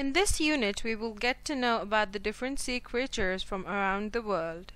In this unit, we will get to know about the different sea creatures from around the world.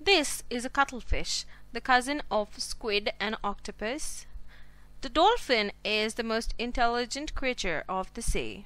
This is a cuttlefish, the cousin of squid and octopus. The dolphin is the most intelligent creature of the sea.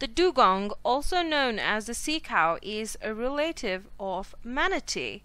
The dugong, also known as the sea cow, is a relative of manatee.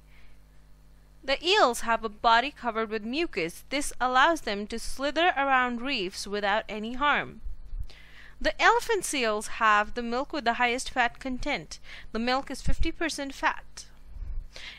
The eels have a body covered with mucus. This allows them to slither around reefs without any harm. The elephant seals have the milk with the highest fat content. The milk is 50% fat.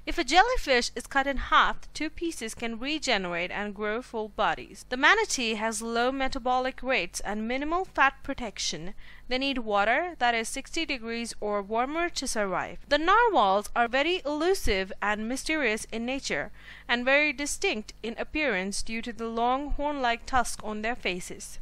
If a jellyfish is cut in half, the two pieces can regenerate and grow full bodies. The manatee has low metabolic rates and minimal fat protection. They need water that is 60 degrees or warmer to survive. The narwhals are very elusive and mysterious in nature, and very distinct in appearance due to the long horn-like tusk on their faces.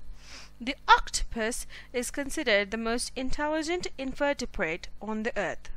The octopus is considered the most intelligent invertebrate on the earth.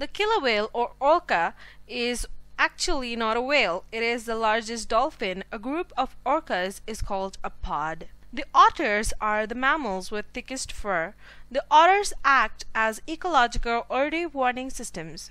The killer whale or orca is actually not a whale, it is the largest dolphin. A group of orcas is called a pod. The otters are the mammals with thickest fur. The otters act as ecological early warning systems.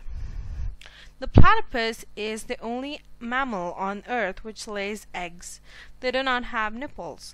The platypus is the only mammal on earth which lays eggs. They do not have nipples.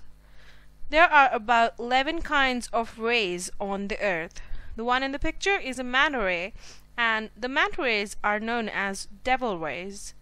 There are about 11 kinds of rays on the earth. The one in the picture is a manta ray and the manta rays are known as devil rays.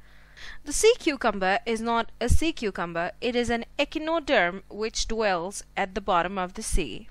The sea cucumber is not a sea cucumber, it is an echinoderm which dwells at the bottom of the sea.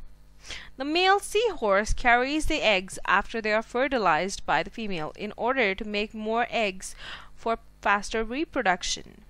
The male seahorse carries the eggs after they are fertilized by the female in order to make more eggs for faster reproduction.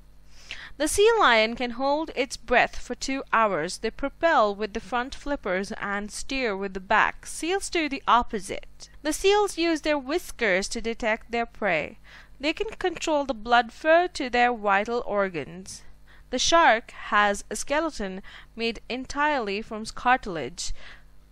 The sea lion can hold its breath for two hours. They propel with the front flippers and steer with the back. Seals do the opposite. The seals use their whiskers to detect their prey. They can control the blood flow to their vital organs. The shark has a skeleton made entirely from cartilage.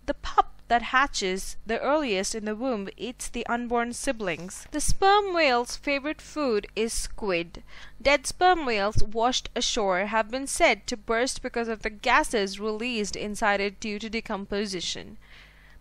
The pup that hatches the earliest in the womb eats the unborn siblings. The sperm whale's favorite food is squid. Dead sperm whales washed ashore have been said to burst because of the gases released inside it due to decomposition.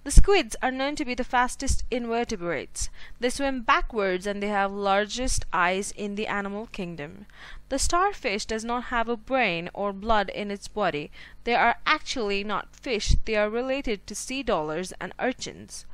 The squids are known to be the fastest invertebrates. They swim backwards and they have largest eyes in the animal kingdom. The starfish does not have a brain or blood in its body. They are actually not fish, they are related to sea dollars and urchins.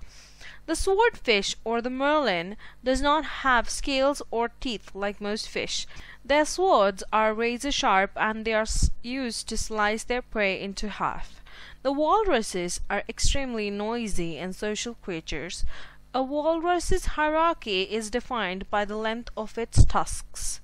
The swordfish or the marlin does not have scales or teeth like most fish. Their swords are razor sharp and they are used to slice their prey into half. The walruses are extremely noisy and social creatures. A walrus's hierarchy is defined by the length of its tusks.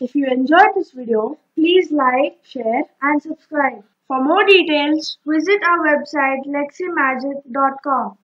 If you enjoyed this video, please like, share and subscribe. For more details, visit our website leximagic.com.